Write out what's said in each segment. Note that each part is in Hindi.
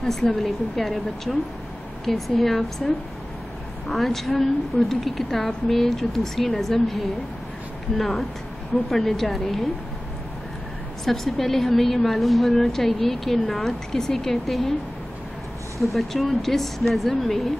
अस्सलाम वालेकुम प्यारे बच्चों, कैसे हैं आप सब? आज हम उर्दू की किताब में जो दूसरी नज़म है नात वो पढ़ने जा रहे हैं। सबसे पहले हमें ये मालूम होना चाहिए कि नात किसे कहते हैं। तो बच्चों, जिस नज़म में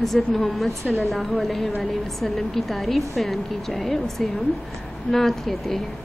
हज़रत मोहम्मद सल्लल्लाहु अलैहि वसल्लम की तारीफ़ बयान की जाए, उसे हम नात कहते हैं।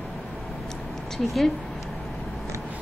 ठीक है?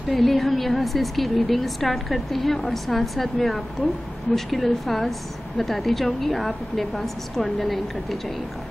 पहले हम यहाँ से इसकी रीडिंग स्टार्ट करते हैं और साथ साथ मैं आपको मुश्किल अल्फाज बताती जाऊँगी। आप अपने पास इसको अंडरलाइन करते जाइएगा।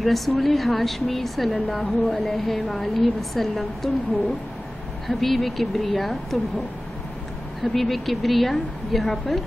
रसूल हाशमी सल्लल्लाहु अलैहि वसल्लम, तुम हो। हबीब किब्रिया, तुम हो। हबीब किब्रिया यहाँ पर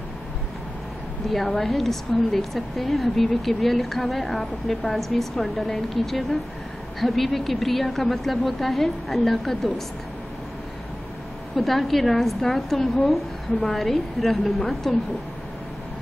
दिया हुआ है, जिसको हम देख सकते हैं। हबीब किब्रिया लिखा हुआ है। आप अपने पास भी इसको अंडरलाइन कीजिएगा। हबीब किब्रिया का मतलब होता है, अल्लाह का दोस्त। खुदा के राजदार तुम हो, हमारे रहनुमा तुम हो।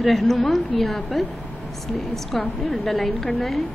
रहनुमा यहाँ पर इसने, इसको आपने अंडरलाइन करना है।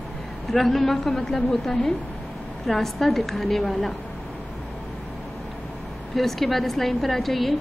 रहनुमा का मतलब होता है, रास्ता दिखाने वाला। फिर उसके बाद इस लाइन पर आ जाइए।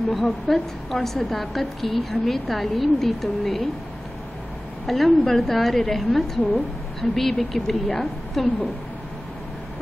मोहब्बत और सदाकत की हमें तालीम दी तुमने। अलम बरदार रहमत हो हबीब किबरिया तुम हो।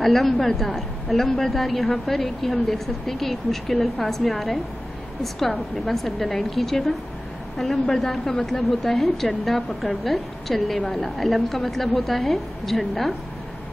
अलम बरदार। अलम बरदार यहाँ पर एक ही हम देख सकते हैं कि एक मुश्किल अल्फाज में आ रहा है। इसको आप अपने पास अंडरलाइन कीजिएगा। अलम बरदार का मतलब होता है झंडा पकड़कर चलने वाला। अलम का मतलब होता है झंडा।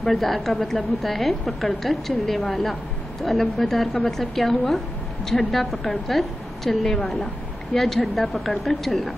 बरदार का मतलब होता है पकड़कर चलने वाला। तो अलम बरदार का मतलब क्या हुआ? झंडा पकड़कर चलने वाला या झंडा पकड़कर चलना।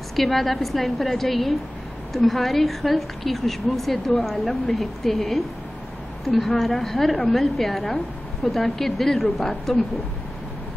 इसके बाद आप इस लाइन पर आ जाइए। तुम्हारे खल्क की खुशबू से दो आलम महकते हैं। तुम्हारा हर अमल प्यारा, खुदा के दिल रुबा तुम हो।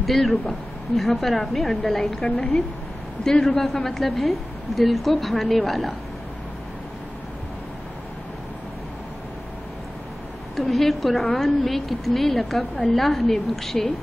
दिल रुबा, यहाँ पर आपने अंडरलाइन करना है। दिल रुबा का मतलब है दिल को भाने वाला। तुम्हें कुरान में कितने लकब अल्लाह ने बख्शे।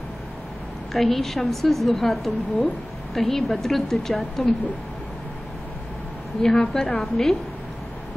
कहीं शमसुजुहा तुम हो, कहीं बदरुद्दुजा तुम हो। यहाँ पर आपने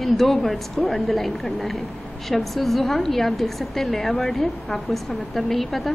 इन दो वर्ड्स को अंडरलाइन करना है। शब्जुहा ये आप देख सकते हैं, नया वर्ड है, आपको इसका मतलब नहीं पता।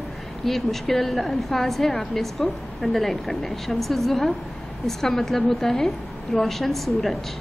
ये एक मुश्किल अल्फाज है, आपने इसको अंडरलाइन करना है। शमसुजुहा इसका मतलब होता है रोशन सूरज।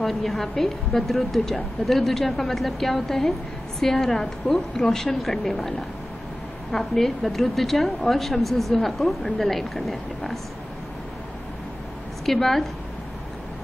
और यहाँ पे बदरुद्दुजा बदरुद्दुजा का मतलब क्या होता है? स्याह रात को रोशन करने वाला। आपने बदरुद्दुजा और शमसुजुहा को अंडरलाइन करना है अपने पास। इसके बाद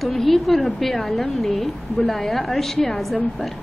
तुम ही को रब आलम ने बुलाया अर्श आज़म पर।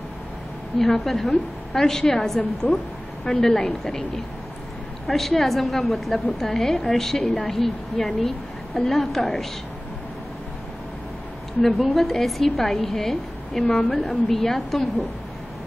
यहाँ पर हम अर्श आज़म को अंडरलाइन करेंगे। अर्श आज़म का मतलब होता है अर्श इलाही, यानी अल्लाह का अर्श। नबूवत ऐसी पाई है, इमामुल अम्बिया तुम हो।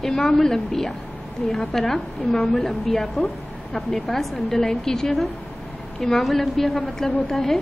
इमामुल अम्बिया तो यहाँ पर आप इमामुल अम्बिया को अपने पास अंडरलाइन कीजिएगा। इमामुल अम्बिया का मतलब होता है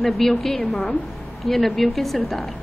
नबियों के इमाम। या नबियों के सरदार।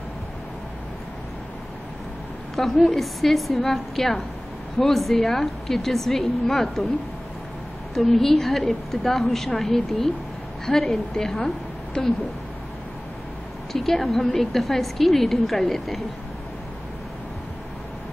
कहूँ इससे सिवा क्या? हो ज़िया कि जज्व ईमा तुम तुम ही हर इब्तदा हो शाहिदी, हर इंतहा तुम हो। ठीक है, अब हम एक दफ़ा इसकी रीडिंग कर लेते हैं।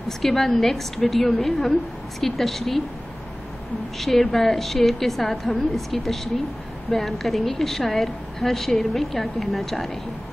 उसके बाद नेक्स्ट वीडियो में हम इसकी तशरी, शेर शेर के साथ हम इसकी तशरी बयान करेंगे कि शायर हर शेर में क्या कहना चाह रहे हैं।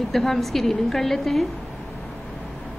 एक दफ़ा हम इसकी रीडिंग कर लेते हैं।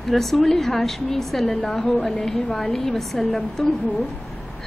रसूल हाशमी सल्लल्लाहु अलैहि वसल्लम, तुम हो।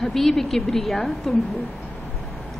हबीब किब्रिया, तुम हो।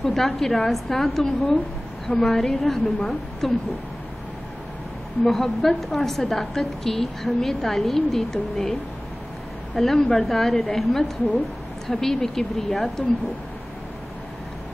खुदा की राजदा तुम हो। हमारे रहनुमा, तुम हो। मोहब्बत और सदाकत की हमें तालीम दी तुमने। अलम बरदार रहमत हो। हबीब किब्रिया, तुम हो।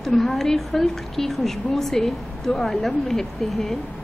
तुम्हारे खल्क की खुशबू से तो आलम महकते हैं।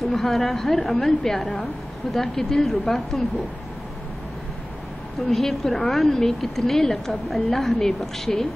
तुम्हारा हर अमल प्यारा, खुदा के दिल रुबा तुम हो। तुम्हें कुरान में कितने लकब अल्लाह ने बख्शे,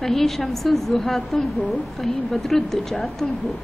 कहीं शमसुजुहा तुम हो, कहीं बदरुद्दुजा तुम हो।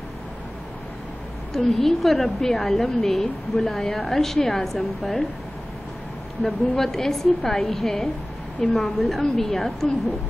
तुम ही को रब आलम ने बुलाया अर्श आज़म पर, नबूवत ऐसी पाई है, इमामुल तुम हो।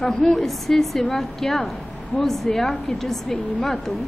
कहूँ इससे सिवा क्या? हो ज़िया के जज्व ईमा तुम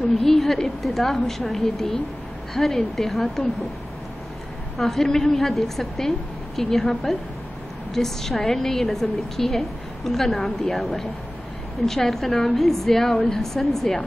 तुम ही हर इब्तदा हो शाहिदी हर इंतहा तुम हो। आखिर में हम यहाँ देख सकते हैं कि यहाँ पर जिस शायर ने ये नज़म लिखी है, उनका नाम दिया हुआ है। इन शायर का नाम है ज़िया उल हसन ज़िया।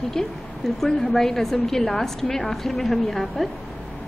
ठीक है? बिल्कुल हमारी नज़म के लास्ट में, आखिर में हम यहाँ पर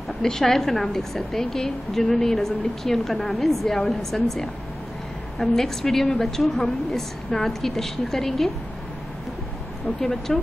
अपने शायर का नाम देख सकते हैं कि जिन्होंने ये नज़म लिखी है, उनका नाम है ज़िया उल हसन ज़िया। अब नेक्स्ट वीडियो में बच्चों हम इस नात की तशरी करेंगे। ओके बच्चों?